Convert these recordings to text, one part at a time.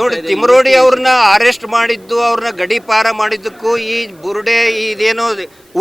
ನೋಡಿ ತಿಮರೋಡಿ ಅವ್ರನ್ನ ಅರೆಸ್ಟ್ ಮಾಡಿದ್ದು ಅವ್ರನ್ನ ಗಡಿಪಾರ ಮಾಡಿದ್ದಕ್ಕೂ ಈ ಬುರುಡೆ ಇದೇನೋ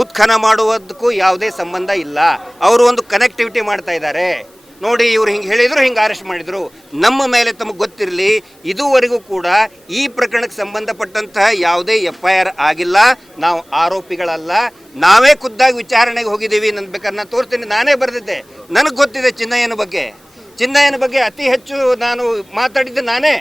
ಉತ್ಖನ ಮಾಡುವುದಕ್ಕೂ ಯಾವುದೇ ಸಂಬಂಧ ಇಲ್ಲ. ಅವರು ಒಂದು ಕನೆಕ್ಟಿವಿಟಿ ಮಾಡ್ತಾ ಇದ್ದಾರೆ. ನೋಡಿ ಇವ್ರು ಹಿಂಗೆ ಹೇಳಿದ್ರು ಹಿಂಗೆ ಅರೆಸ್ಟ್ ಮಾಡಿದ್ರು. ನಮ್ಮ ಮೇಲೆ ತಮಗೆ ಗೊತ್ತಿರಲಿ ಇದುವರೆಗೂ ಕೂಡ ಈ ಪ್ರಕರಣಕ್ಕೆ ಸಂಬಂಧಪಟ್ಟಂತಹ ಯಾವುದೇ ಎಫ್ ಐ ಆರ್ ಆಗಿಲ್ಲ. ನಾವು ಆರೋಪಿಗಳಲ್ಲ. ನಾವೇ ಖುದ್ದಾಗಿ ವಿಚಾರಣೆಗೆ ಹೋಗಿದ್ದೀವಿ. ನನ್ನ ಬೇಕಾದ್ರೆ ನಾನು ತೋರಿಸ್ತೀನಿ ನಾನೇ ಬರೆದಿದ್ದೆ. ನನಗೆ ಗೊತ್ತಿದೆ ಚಿನ್ನಯ್ಯನ ಬಗ್ಗೆ. ಚಿನ್ನಯ್ಯನ ಬಗ್ಗೆ ಅತಿ ಹೆಚ್ಚು ನಾನು ಮಾತಾಡಿದ್ದು ನಾನೇ.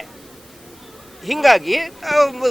ಹಿಂಗಾಗಿ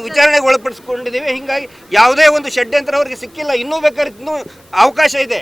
ವಿಚಾರಣೆಗೆ ಒಳಪಡಿಸ್ಕೊಂಡಿದ್ದೀವಿ. ಹೀಗಾಗಿ ಯಾವುದೇ ಒಂದು ಷಡ್ಯಂತ್ರ ಅವರಿಗೆ ಸಿಕ್ಕಿಲ್ಲ. ಇನ್ನೂ ಬೇಕಾದ್ರೆ ಇನ್ನೂ ಅವಕಾಶ ಇದೆ.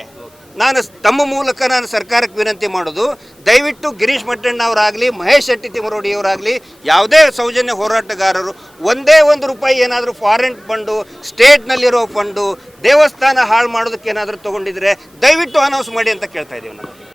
ನಾನು ತಮ್ಮ ಮೂಲಕ ನಾನು ಸರ್ಕಾರಕ್ಕೆ ವಿನಂತಿ ಮಾಡೋದು, ದಯವಿಟ್ಟು ಗಿರೀಶ್ ಮಟ್ಟಣ್ಣ ಅವರಾಗಲಿ, ಮಹೇಶ್ ಶೆಟ್ಟಿ ತಿಮರೋಡಿ ಅವರಾಗಲಿ, ಯಾವುದೇ ಸೌಜನ್ಯ ಹೋರಾಟಗಾರರು, ಒಂದೇ ಒಂದು ರೂಪಾಯಿ ಏನಾದರೂ ಫಾರಿನ್ ಫಂಡು ಸ್ಟೇಟ್ನಲ್ಲಿರೋ ಫಂಡು ದೇವಸ್ಥಾನ ಹಾಳು ಮಾಡೋದಕ್ಕೆ ಏನಾದರೂ ತೊಗೊಂಡಿದ್ರೆ ದಯವಿಟ್ಟು ಅನೌನ್ಸ್ ಮಾಡಿ ಅಂತ ಕೇಳ್ತಾ ಇದ್ದೀವಿ ನಾವು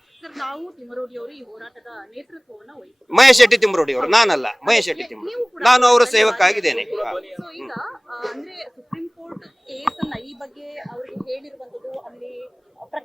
ತಿಮರೋಡಿ ಅವರು ಈ ಹೋರಾಟದ ನೇತೃತ್ವವನ್ನ ವಹಿಸಿದ್ದೀವಿ. ಮಹೇಶ್ ಶೆಟ್ಟಿ ತಿಮರೋಡಿ ಅವರು. ನಾನಲ್ಲ ಮಹೇಶ್ ಶೆಟ್ಟಿ ತಿಮರೋಡಿ ನಾನು ಅವರ ಸೇವಕ ಆಗಿದ್ದೇನೆ ಹಾ. ಸೊ ಈಗ ಆ, ಅಂದ್ರೆ ಸುಪ್ರೀಂ ಕೋರ್ಟ್ ಕೇಸ್ ಅನ್ನ ಈ ಬಗ್ಗೆ ಅವರಿಗೆ ಹೇಳಿರುವಂತದ್ದು ಅಲ್ಲಿ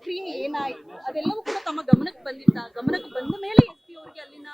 ಪ್ರಕ್ರಿಯೆ ಏನಾಯ್ತು? ಅದೆಲ್ಲವೂ ಕೂಡ ತಮ್ಮ ಗಮನಕ್ಕೆ ಬಂದಿತ್ತ? ಗಮನಕ್ಕೆ ಬಂದ ಮೇಲೆ ಎಸ್ ಪಿ ಅವರಿಗೆ ಅಲ್ಲಿನ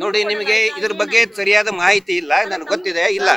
ನೋಡಿ ನಿಮಗೆ ಇದ್ರ ಬಗ್ಗೆ ಸರಿಯಾದ ಮಾಹಿತಿ ಇಲ್ಲ ನನಗೆ ಗೊತ್ತಿದೆ ಇಲ್ಲ.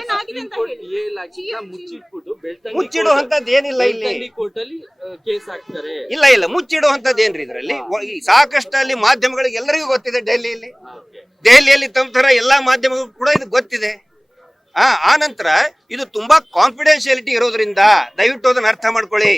ಏನಾಗಿದೆ ಅಂತ ಹೇಳಿ. ಮುಚ್ಚಿಟ್ಬಿಟ್ಟು ಬೆಳ್ತಂಗಡಿ ಮುಚ್ಚಿಡೋ ಅಂತದ್ ಏನಿಲ್ಲ ಇಲ್ಲಿ. ಕೇಸ್ ಹಾಕ್ತಾರೆ. ಇಲ್ಲ ಇಲ್ಲ ಮುಚ್ಚಿಡೋ ಏನ್ರಿ ಇದರಲ್ಲಿ? ಸಾಕಷ್ಟು ಅಲ್ಲಿ ಮಾಧ್ಯಮಗಳಿಗೆ ಎಲ್ಲರಿಗೂ ಗೊತ್ತಿದೆ ದೆಹಲಿಯಲ್ಲಿ. ದೆಹಲಿಯಲ್ಲಿ ತಮ್ಮ ತರ ಎಲ್ಲಾ ಮಾಧ್ಯಮಗಳು ಕೂಡ ಇದು ಗೊತ್ತಿದೆ. ಆ ಆ ನಂತರ ಇದು ತುಂಬಾ ಕಾನ್ಫಿಡೆನ್ಶಿಯಾಲಿಟಿ ಇರೋದ್ರಿಂದ ದಯವಿಟ್ಟು ಅದನ್ನ ಅರ್ಥ ಮಾಡ್ಕೊಳ್ಳಿ.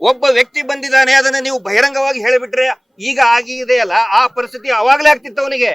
ಒಬ್ಬ ವ್ಯಕ್ತಿ ಬಂದಿದ್ದಾನೆ ಅದನ್ನ ನೀವು ಬಹಿರಂಗವಾಗಿ ಹೇಳಿಬಿಟ್ರೆ ಈಗ ಆಗಿದೆಯಲ್ಲ ಆ ಪರಿಸ್ಥಿತಿ ಅವಾಗಲೇ ಆಗ್ತಿತ್ತು ಅವನಿಗೆ.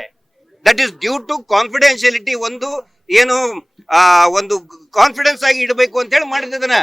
That is due to confidentiality ಒಂದು ಏನು ಆ ಒಂದು ಕಾನ್ಫಿಡೆನ್ಸ್ ಆಗಿ ಇಡಬೇಕು ಅಂತ ಹೇಳಿ ಮಾಡಿದ್ದನ್ನ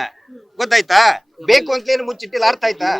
ಗೊತ್ತಾಯ್ತಾ? ಬೇಕು ಅಂತ ಏನು ಮುಚ್ಚಿಟ್ಟಿಲ್ಲ ಅರ್ಥ ಆಯ್ತಾ?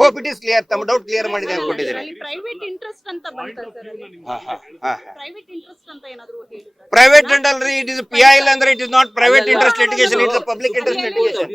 ಹೋಪ್ ಇಟ್ ಇಸ್ ಕ್ಲಿಯರ್ ತಮ್ಮ ಡೌಟ್ ಕ್ಲಿಯರ್ ಮಾಡಿದೆ ಅನ್ಕೊಂಡಿದ್ದೀನಿ ಅಲ್ಲಿ? ಪ್ರೈವೇಟ್ ಅಲ್ರಿ ಇಟ್ ಇಸ್ ಪಿ ಐ ಇಲ್ಲ ಅಂದ್ರೆ it is not private interest litigation it public interest litigation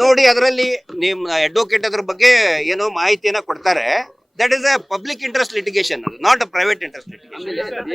ನೋಡಿ ಅದರಲ್ಲಿ ನಿಮ್ಮ ಅಡ್ವೊಕೇಟ್ ಅದ್ರ ಬಗ್ಗೆ ಏನೋ ಮಾಹಿತಿಯನ್ನ ಕೊಡ್ತಾರೆ that is a public interest litigation not a private interest litigation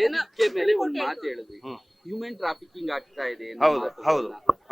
human trafficking ಆಗ್ತಾ ಇದೆ ಹೌದು, ಹೌದು.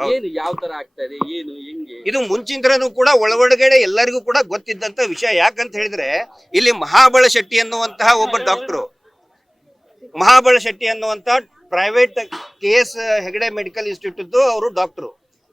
ಏನು ಯಾವ ತರ ಆಗ್ತಾ ಇದೆ ಏನು ಹೆಂಗೆ ಇದು ಮುಂಚಿಂದ್ರನು ಕೂಡ ಒಳಗಡೆ ಎಲ್ಲರಿಗೂ ಕೂಡ ಗೊತ್ತಿದ್ದಂತ ವಿಷಯ ಯಾಕಂತ ಹೇಳಿದ್ರೆ ಇಲ್ಲಿ ಮಹಾಬಳ ಶೆಟ್ಟಿ ಅನ್ನುವಂತಹ ಒಬ್ಬ ಡಾಕ್ಟ್ರು ಮಹಾಬಳ ಶೆಟ್ಟಿ ಅನ್ನುವಂತ private K S Hegde medical institute ಅವರು ಡಾಕ್ಟ್ರು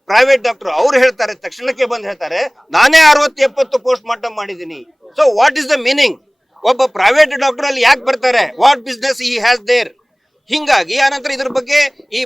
ಪ್ರೈವೇಟ್ ಡಾಕ್ಟರ್ ಅವ್ರು ಹೇಳ್ತಾರೆ, ತಕ್ಷಣಕ್ಕೆ ಬಂದು ಹೇಳ್ತಾರೆ, ನಾನೇ ಅರವತ್ತು ಎಪ್ಪತ್ತು ಪೋಸ್ಟ್ ಮಾರ್ಟಮ್ ಮಾಡಿದ್ದೀನಿ. So what is the meaning ಒಬ್ಬ ಪ್ರೈವೇಟ್ ಡಾಕ್ಟರ್ ಅಲ್ಲಿ ಯಾಕೆ ಬರ್ತಾರೆ? What business he has there ಹಿಂಗಾಗಿ ಆನಂತರ ಇದ್ರ ಬಗ್ಗೆ ಈ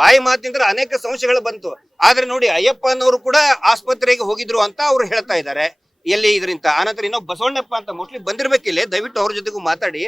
ಬಾಯಿ ಮಾತಿಂದ್ರ ಅನೇಕ ಸಮಸ್ಯೆಗಳು ಬಂತು. ಆದ್ರೆ ನೋಡಿ ಅಯ್ಯಪ್ಪನವರು ಕೂಡ ಆಸ್ಪತ್ರೆಗೆ ಹೋಗಿದ್ರು ಅಂತ ಅವ್ರು ಹೇಳ್ತಾ ಇದ್ದಾರೆ. ಎಲ್ಲಿ ಇದರಿಂದ? ಆನಂತರ ಇನ್ನೊಬ್ಬ ಬಸವಣ್ಣಪ್ಪ ಅಂತ ಮೋಸ್ಟ್ಲಿ ಬಂದಿರ್ಬೇಕಿಲ್ಲ, ದಯವಿಟ್ಟು ಅವ್ರ ಜೊತೆಗೂ ಮಾತಾಡಿ.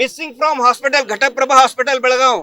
Missing from hospital Ghataprabha hospital Belgaum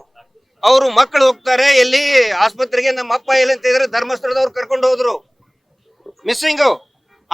ಅವರು ಮಕ್ಕಳು ಹೋಗ್ತಾರೆ, ಎಲ್ಲಿ? ಆಸ್ಪತ್ರೆಗೆ ನಮ್ಮ ಅಪ್ಪ ಎಲ್ಲಿ ಅಂತ ಇದ್ರೆ ಧರ್ಮಸ್ಥಳದವ್ರು ಕರ್ಕೊಂಡು ಹೋದ್ರು. ಮಿಸ್ಸಿಂಗು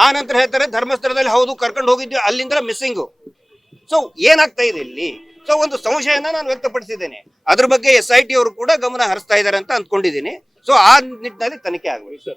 ಆ ನಂತರ ಹೇಳ್ತಾರೆ, ಧರ್ಮಸ್ಥಳದಲ್ಲಿ ಹೌದು, ಕರ್ಕೊಂಡು ಹೋಗಿದ್ವಿ, ಅಲ್ಲಿಂದ ಮಿಸ್ಸಿಂಗು ಸೊ ಏನಾಗ್ತಾ ಇದೆ ಇಲ್ಲಿ? ಸೊ ಒಂದು ಸಂಶಯನ ನಾನು ವ್ಯಕ್ತಪಡಿಸಿದ್ದೇನೆ. ಅದ್ರ ಬಗ್ಗೆ ಎಸ್ ಐ ಟಿ ಅವರು ಕೂಡ ಗಮನ ಹರಿಸ್ತಾ ಇದ್ದಾರೆ ಅಂತ ಅಂದ್ಕೊಂಡಿದ್ದೀನಿ. ಸೊ ಆ ನಿಟ್ಟಿನಲ್ಲಿ ತನಿಖೆ ಆಗಬೇಕು.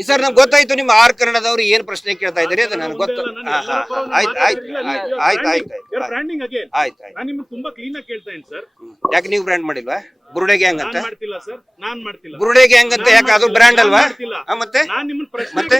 ಸರ್ ನಮ್ಗೆ ಗೊತ್ತಾಯ್ತು ನಿಮ್ಮ ಆರ್ ಕನ್ನಡದವ್ರು ಏನ್ ಪ್ರಶ್ನೆ ಕೇಳ್ತಾ ಇದ್ದೀರಿ ಅದು ನನಗೆ ಗೊತ್ತು. ಆಯ್ತು ಆಯ್ತು ಆಯ್ತು ಆಯ್ತು ಆಯ್ತು ಆಯ್ತು. ಸರ್. ಯಾಕೆ ನೀವು ಬ್ರ್ಯಾಂಡ್ ಮಾಡಿಲ್ವಾ? ಬುರುಡೆ ಗ್ಯಾಂಗ್ ಅಂತ? ನಾನ್ ಮಾಡ್ತಿಲ್ಲ ಸರ್. ನಾನ್ ಮಾಡ್ತಿಲ್ಲ. ಬುರುಡೆ ಗ್ಯಾಂಗ್ ಅಂತ ಯಾಕೆ? ಅದು ಬ್ರ್ಯಾಂಡ್ ಅಲ್ವಾ? ಮತ್ತೆ? ನಾನ್ ನಿಮ್ಮನ್ನ ಪ್ರಶ್ನೆ ಮತ್ತೆ?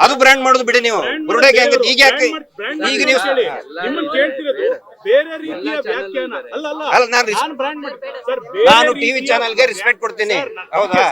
ಅದು ಬ್ರ್ಯಾಂಡ್ ಮಾಡುದು ಬಿಡಿ ನೀವು. ಬುರುಡೆ ಗ್ಯಾಂಗ್ ಅಂತ ಈಗ ಯಾಕೆ ಈಗ ನೀವು ನಿಮ್ಮನ್ನ ಕೇಳ್ತಿರೋದು ಬೇರೆ ರೀತಿಯ ವ್ಯಾಖ್ಯಾನ. ಅಲ್ಲ ನಾನ್ ರಿಸ್- ನಾನು ಬ್ರ್ಯಾಂಡ್ ಮಾಡಿ ಸರ್ ನಾನು ಟಿವಿ ಚಾನಲ್ಗೆ ರೆಸ್ಪೆಕ್ಟ್ ಕೊಡ್ತೀನಿ. ಹೌದಾ?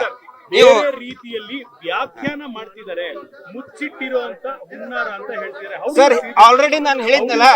ನೀವು ನೀವು ರೀತಿಯಲ್ಲಿ ವ್ಯಾಖ್ಯಾನ ಮಾಡ್ತಿದ್ದಾರೆ ಮುಚ್ಚಿಟ್ಟಿರುವಂತ ಹುನ್ನಾರ ಅಂತ ಹೇಳ್ತಿದ್ದಾರೆ. ಸರ್ ಆಲ್ರೆಡಿ ನಾನು ಹೇಳಿದ್ನಲ್ಲ.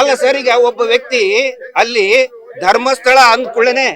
ಅಲ್ಲ ಸರ್ ಈಗ ಒಬ್ಬ ವ್ಯಕ್ತಿ ಅಲ್ಲಿ ಧರ್ಮಸ್ಥಳ ಅಂದ್ಕೊಳ್ಳೇನೆ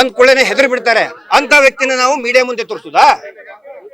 ಅಂದ್ಕೊಳ್ಳೇನೆ ಹೆದರಿ ಬಿಡ್ತಾರೆ. ಅಂತ ವ್ಯಕ್ತಿನ ನಾವು ಮೀಡಿಯಾ ಮುಂದೆ ತೋರಿಸುದಾ?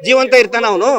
ಜೀವಂತ ಇರ್ತಾನ ಅವನು.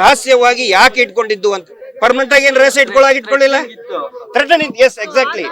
ರಹಸ್ಯವಾಗಿ ಯಾಕೆ ಇಟ್ಕೊಂಡಿದ್ದು ಅಂತ. ಪರ್ಮನೆಂಟ್ ಆಗಿ ಏನ್ ರಹಸ್ಯ ಇಟ್ಕೊಳ್ಳಾಗಿ ಇಟ್ಕೊಳ್ಳಿಲ್ಲ? ಥ್ರೆಟನ್ ಎಸ್ ಎಕ್ಸಾಕ್ಟ್ಲಿ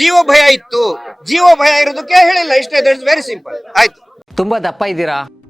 ಜೀವ ಭಯ ಇತ್ತು. ಜೀವ ಭಯ ಇರೋದಕ್ಕೆ ಹೇಳಿಲ್ಲ. ಇಷ್ಟೇ ದಟ್ ಇಸ್ ವೆರಿ ಸಿಂಪಲ್ ಆಯ್ತು. ತುಂಬಾ ದಪ್ಪ ಇದ್ದೀರಾ?